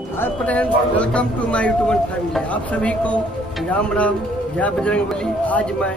Hi friends welcome to my youtuber family आप सभी को राम राम जय बजरंग बली। आज मैं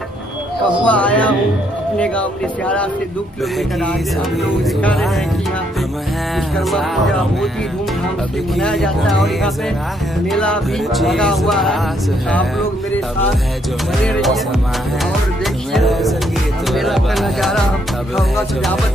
कहुआ आया हूँ अपने गाँव निस्यारा से दो किलोमीटर आगे। हम लोग दिखा रहे हैं कि यहाँ विश्वकर्मा पूजा बहुत ही। धूमधाम से मनाया जाता है और यहाँ पे मेला भी लगा हुआ है। आप लोग मेरे साथ बने रहिए और देखिए मेला का नज़ारा हम दिखाऊँगा सजावट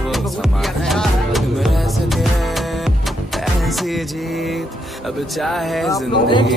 ऐसी जीत अब चाहे ज़िंदगी।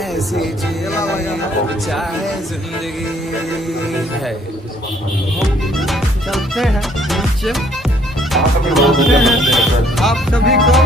ऐसी जीत अब चाहे ज़िंदगी। है। चलते हैं चलते हैं। आप सभी को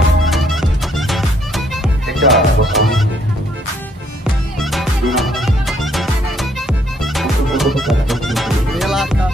मेला का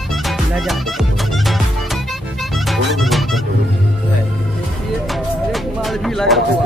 माल भी लगा हुआ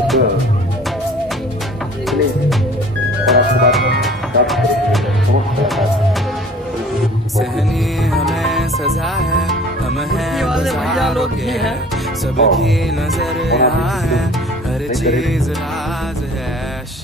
सहनी हमें सजा है हम हैं के हैं। सबकी नज़र यहाँ है हर चीज़ राज है।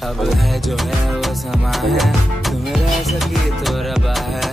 अब है जो है वो समा है तुम रह सकी तो रबा है।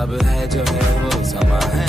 अब है जो है वो समा है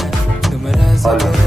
तुम रह सके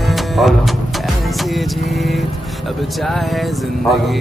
अब चाहे ज़िंदगी।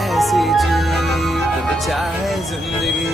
ऐसी जीत अब चाहे ज़िंदगी।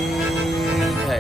है।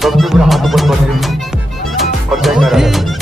सबसे बड़ा हाथ कर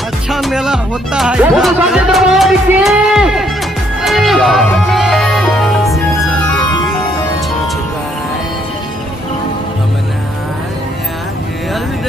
अच्छा मेला होता है।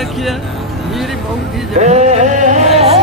देखिए। मेरी बहुत ही